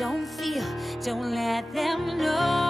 Don't feel, don't let them know.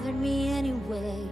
bothered me anyway.